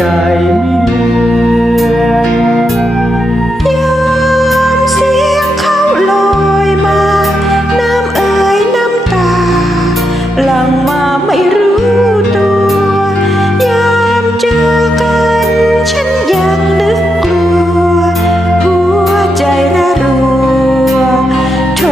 ใอมเสียงเขาลอยมา น้ำเอ่ยน้ำตา หลังมาไม่รู้ตัว ยามเจอกัน ฉันยังนึกกลัว หัวใจระรัวโท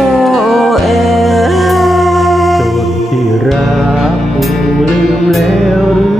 เอ๋ยโที่รักลืมแล้วหรือ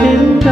เห็นใจ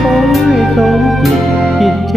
ขอให้สมจิตจิตเช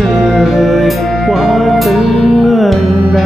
ยว่าตึงเงินใด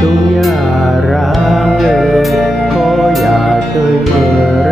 จงอย่าร้างเลยขออย่าเชยเมื่อ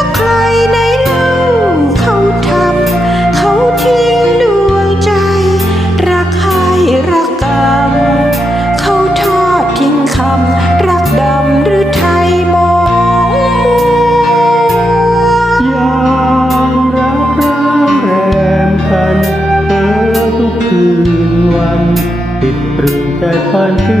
เตื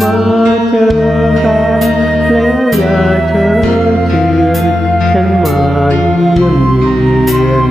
มาเจอกันแล้วอย่าเจอเจือฉันมาเยี่เยียน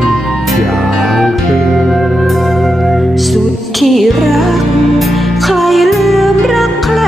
อย่างเคยสุดที่รัก ใครลืมรักใคร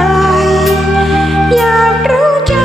อยากรู้ใจ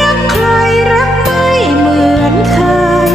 นัใครรักไม่เหมือนเคย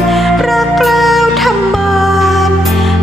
รักแล้วทำบาน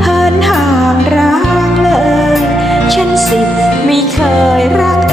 เหินห่างรักเลย ฉันสิ ไม่เคยรัก